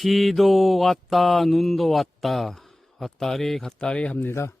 비도 왔다, 눈도 왔다, 왔다리 갔다리 합니다.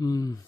음,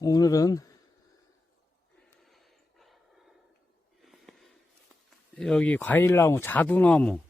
오늘은 여기 과일나무, 자두나무,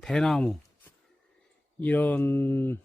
대나무, 이런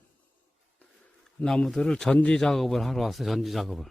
나무들을 전지 작업을 하러 왔어요, 전지 작업을.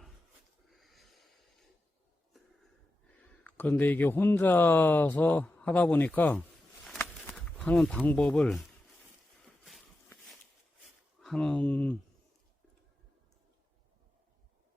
그런데 이게 혼자서 하다 보니까 하는 방법을 하는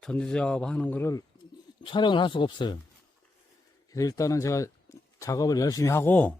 전지작업 하는 거를 촬영을 할 수가 없어요. 그래서 일단은 제가 작업을 열심히 하고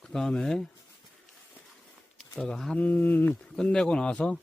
그 다음에 이따가 한 끝내고 나서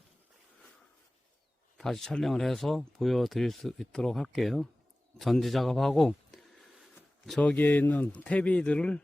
다시 촬영을 해서 보여드릴 수 있도록 할게요. 전지 작업하고 저기에 있는 퇴비들을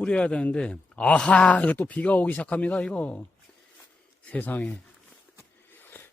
뿌려야 되는데 아하 이거 또 비가 오기 시작합니다 이거. 세상에.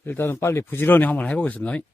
일단은 빨리 부지런히 한번 해보겠습니다.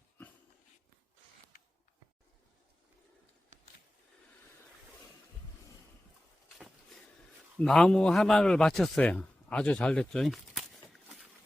나무 하나를 맞췄어요. 아주 잘 됐죠.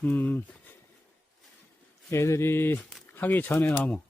음 애들이 하기 전에 나무.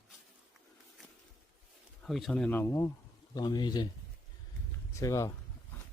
하기 전에 나무. 그 다음에 이제 제가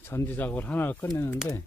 전지 작업을 하나를 끝냈는데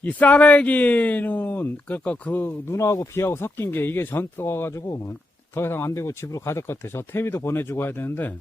이 쌀애기는 그러니까 그 눈하고 비하고 섞인 게 이게 전 떠가지고 더 이상 안 되고 집으로 가야 될 것 같아요. 저 퇴비도 보내주고 해야 되는데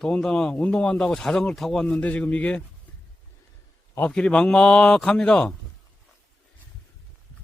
더군다나 운동한다고 자전거를 타고 왔는데 지금 이게 앞길이 막막합니다.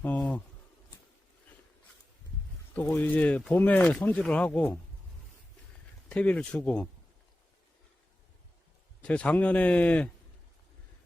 어, 또 이제 봄에 손질을 하고 퇴비를 주고 제 작년에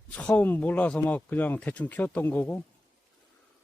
처음 몰라서 막 그냥 대충 키웠던 거고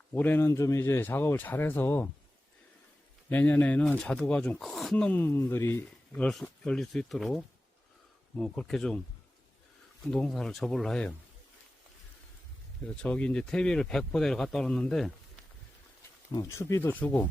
올해는 좀 이제 작업을 잘해서 내년에는 자두가 좀 큰 놈들이 열 수- 열릴 수 있도록 뭐 그렇게 좀 농사를 접으려 해요. 그래서 저기 이제 퇴비를 100포대를 갖다 놨는데 어, 추비도 주고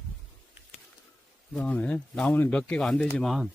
그 다음에 나무는 몇 개가 안 되지만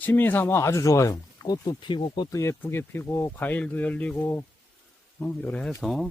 취미 삼아 아주 좋아요. 꽃도 피고 꽃도 예쁘게 피고 과일도 열리고 어, 요래 해서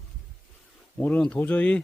오늘은 도저히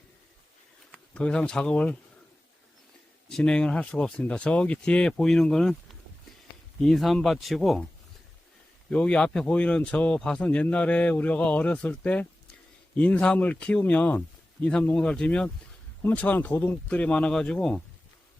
더 이상 작업을 진행을 할 수가 없습니다. 저기 뒤에 보이는 거는 인삼밭이고 여기 앞에 보이는 저 밭은 옛날에 우리가 어렸을 때 인삼을 키우면 인삼 농사를 지면 훔쳐가는 도둑들이 많아가지고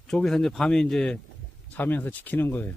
저기서 이제 밤에 이제 자면서 지키는 거예요.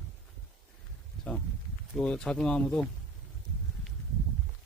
자, 요 자두나무도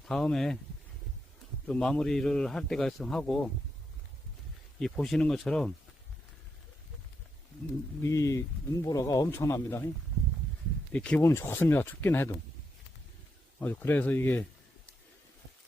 다음에 좀 마무리를 할 때가 있으면 하고 이 보시는 것처럼 음, 이 은보라가 엄청납니다. 이 기분은 좋습니다. 춥긴 해도. 그래서 이게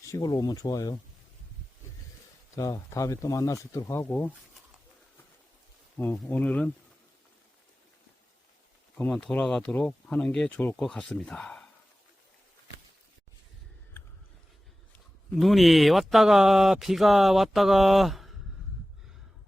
시골로 오면 좋아요. 자, 다음에 또 만날 수 있도록 하고 어, 오늘은 그만 돌아가도록 하는 게 좋을 것 같습니다. 눈이 왔다가 비가 왔다가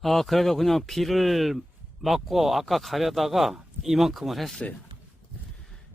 아 그래도 그냥 비를 맞고 아까 가려다가 이만큼을 했어요.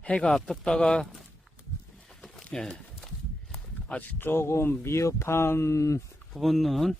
해가 떴다가 예 아직 조금 미흡한 부분은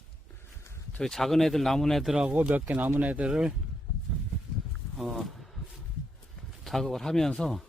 저희 작은 애들 남은 애들하고 몇 개 남은 애들을 어, 작업을 하면서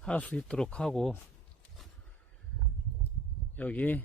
할 수 있도록 하고 여기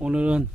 오늘은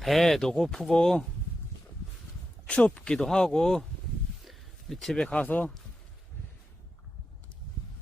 배도 고프고 춥기도 하고 집에 가서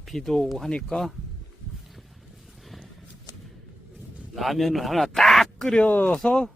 비도 오고 하니까 라면을 하나 딱 끓여서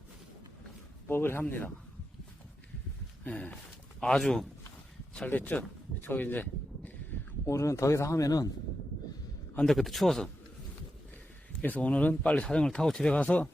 먹으려 합니다. 예, 아주 잘 됐죠? 저 이제 오늘은 더 이상 하면은 안 되겠다 추워서 그래서 오늘은 빨리 자전거를 타고 집에 가서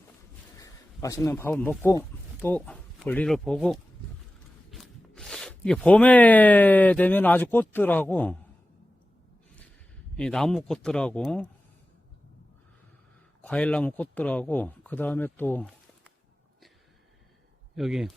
맛있는 밥을 먹고 또 볼일을 보고 이게 봄에 되면 아주 꽃들하고 이 나무 꽃들하고 과일나무 꽃들하고 그 다음에 또 여기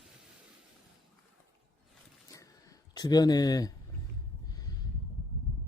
주변에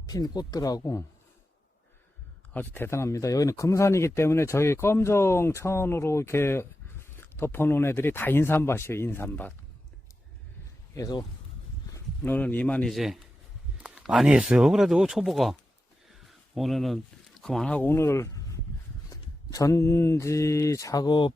핀 꽃들하고 아주 대단합니다. 여기는 금산이기 때문에 저희 검정 천으로 이렇게 덮어놓은 애들이 다 인삼밭이에요, 인삼밭. 그래서 오늘은 이만 이제 많이 했어요. 그래도 초보가. 오늘은 그만하고 오늘 전지 작업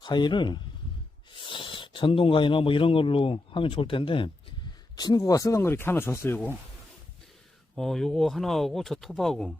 가위를 전동 가위나 뭐 이런 걸로 하면 좋을 텐데 친구가 쓰던 거 이렇게 하나 줬어요, 이거. 어, 요거 하나하고 저 톱하고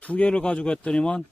두 개를 가지고 했더니만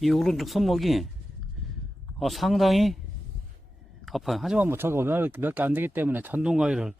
이 오른쪽 손목이 어, 상당히 아파요. 하지만 뭐 저거 몇 개 안 되기 때문에 전동 가위를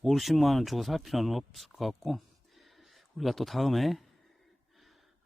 5, 60만원 주고 살 필요는 없을 것 같고 우리가 또 다음에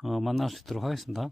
어, 만날 수 있도록 하겠습니다.